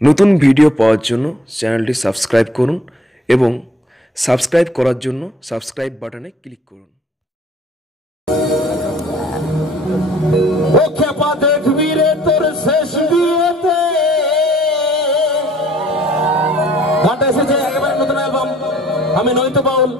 নতুন ভিডিও পাওয়ার জন্য চ্যানেলটি সাবস্ক্রাইব করুন এবং সাবস্ক্রাইব করার জন্য সাবস্ক্রাইব বাটনে ক্লিক করুন। আমি নয়তো বাউল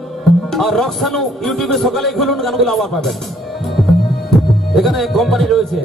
আর রক্সানু ইউটিউবে সকালে খুলুন, গানগুলো আবার পাবেন। এখানে কোম্পানি রয়েছে।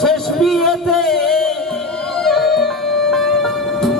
শেষ বিয়েতে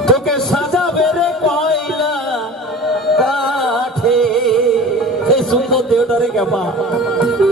তোকে সাজাবে রে কয়লা কাঠে। এই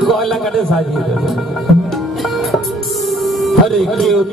কয়লা সাজিয়ে দেবে।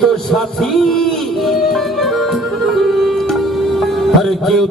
তো সাথী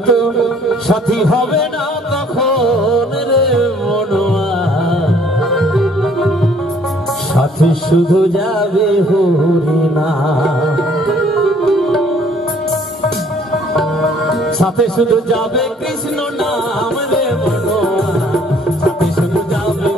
তো সাথী হবে না তখন। শুধু যাবে হরিণা সাথে শুধু যাবে কৃষ্ণ নাম রে সাথে শুধু যাবে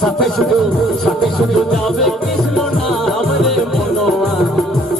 সাথে শুধু সাথে শুধু যাবে কৃষ্ণ নাম রে মনোয়া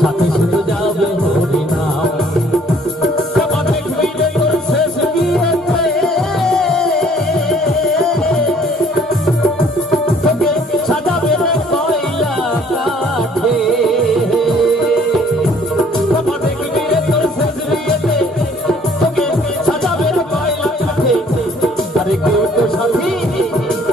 সাথে শুধু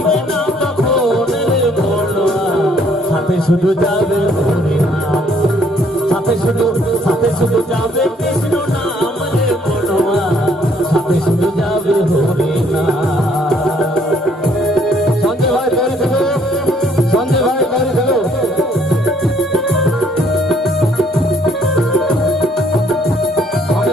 হবে না তখন বড়ুয়া। সাথে শুধু যাবে হরি নাম সাথে শুধু সাথে শুধু যাবে কৃষ্ণ নাম রে বলো সাথে শুধু যাবে হরি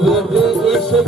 এইভাবে এসে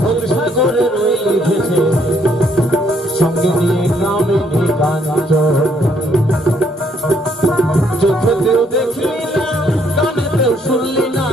করে রইলি ভেসে সঙ্গে নিয়ে নামে কাঞ্চন চোখেতেও দেখলি না কানেতেও শুনলি না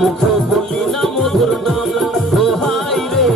মুখেও বললি না মধুর নাম ও হাই রে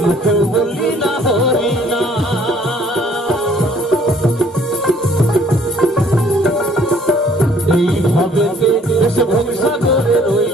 মুখেও বললি না হরি না এইভাবে এসে ভরসা করে রইলি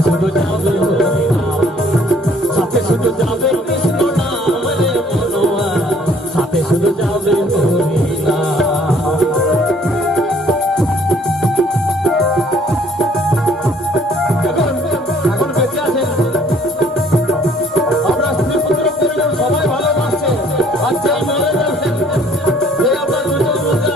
সাথে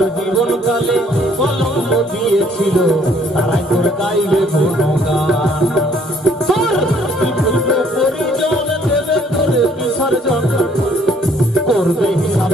তারা জীবন কালে কলম দিয়েছিল। তারাই তোর গাইবে কোনো গান তোর বিপুল পরিজন দেবে তোর বিসর্জন। করবে হিসাব